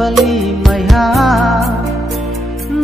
fali mai ha.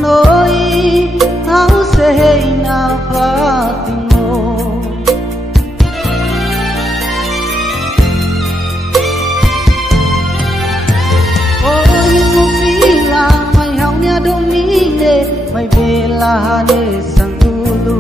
Noi au se hei na fa tingo ôi mu pila mai hau nya do mi ne mai bela ha ne sang tu lu.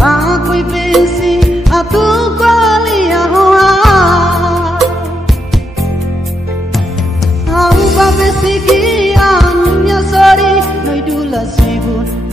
La koi pensi a tu quali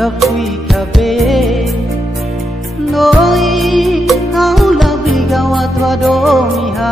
ta pui be noi au la bi ga wa twa do mi ha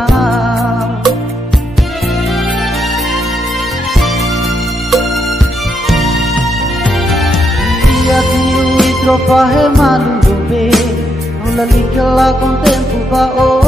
Ia tiru i he malu be. Ula li ke kontempu contempo va o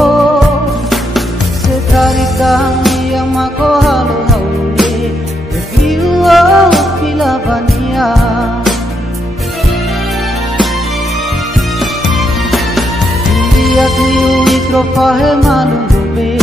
o microfone mandando bem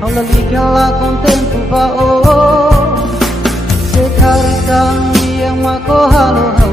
Aula liga lá com tempo va oh. Se caritan e é uma corra no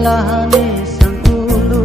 vela ne sang ulu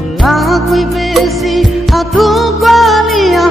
ola kui besi atu kwali a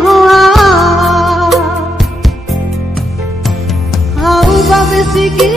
au ba besi ki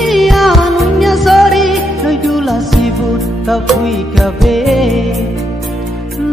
anu nya sorry noi dula sibut ta fui ka be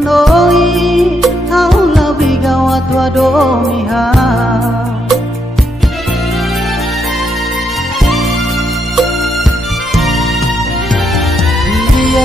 noi, au la biga wa tua mi ha.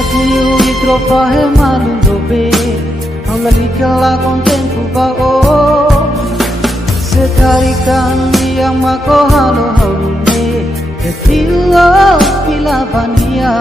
Sesiu y tropa hermano dobe Aula nikala kontenku ba o Sekarikan dia mako halo haune Ketilo pila vania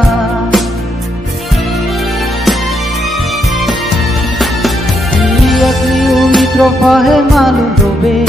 Dia kliu y tropa hermano dobe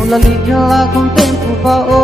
Aula nikala kontenku ba o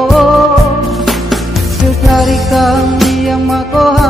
Sekarikan dia mako halo